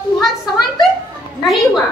कौतूहल शांत नहीं हुआ।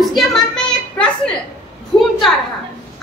उसके मन में एक प्रश्न घूमता रहा।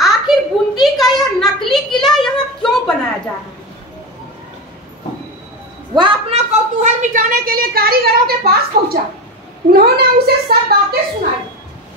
आखिर बूंदी का यह नकली किला यहाँ क्यों बनाया जा रहा? वह अपना कौतूहल मिटाने के लिए कारीगरों के पास पहुँचा। उन्होंने उसे सब बातें सुनाई।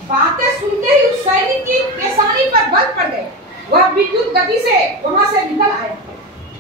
बातें सुनते ही उस सैनिक की पेशानी पर बल पड़ गए वह विद्युत गति से वहाँ से निकल आया।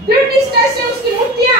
दृढ़ निश्चय से उसकी मूर्तियाँ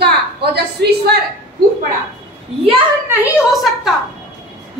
उसका ओजस्वी स्वर फूट पड़ा। यह नहीं हो सकता।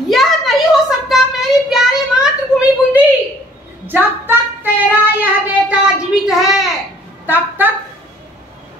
यह नहीं हो सकता, मेरी प्यारी मातृभूमि बुंदी। जब तक तेरा यह बेटा जीवित है, तब तक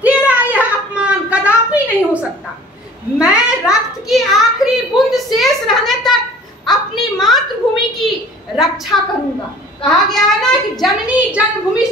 तेरा यह अपमान कदापि नहीं हो सकता। मैं रक्त की आखिरी बूंद शेष रहने तक अपनी मातृभूमि की रक्षा करूँगा। कहा गया है ना कि जननी जन्मभूमि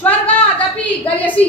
स्वर्गादपि गयसी।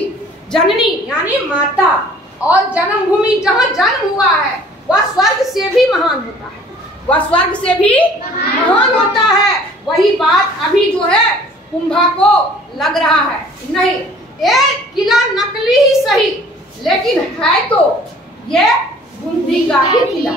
जननी यानी माता। और जन्मभूमि जहाँ जन्म हुआ है वह स्वर्ग से भी महान होता है। वह स्वर्ग से भी महान होता है। वही बात अभी जो है कुंभा को लग रहा है। नहीं एक किला नकली ही सही लेकिन है तो ये बूंदी का ही किला।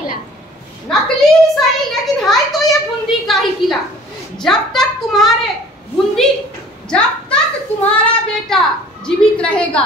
नकली ही सही लेकिन है तो ये बूंदी का ही किला। जब तक तुम्हारे बूंदी जब तक तुम्हारा बेटा जीवित रहेगा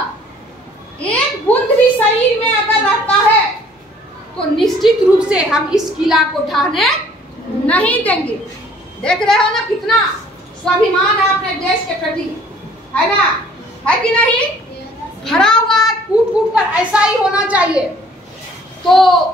एक बूंद भी शरीर में अगर रहता है तो निश्चित रूप से हम इस किला को ढाने नहीं देंगे। देख रहे हो ना कितना स्वाभिमान है अपने देश के प्रति। है ना? है कि नहीं? भरा हुआ कूट कूट कर ऐसा ही होना चाहिए। तो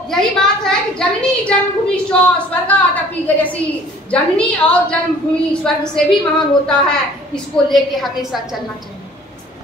यही बात है कि जननी जन्मभूमि स्वर्गादपि गयसी जननी और जन्मभूमि स्वर्ग से भी महान होता है, इसको लेके हमेशा चलना चाहिए।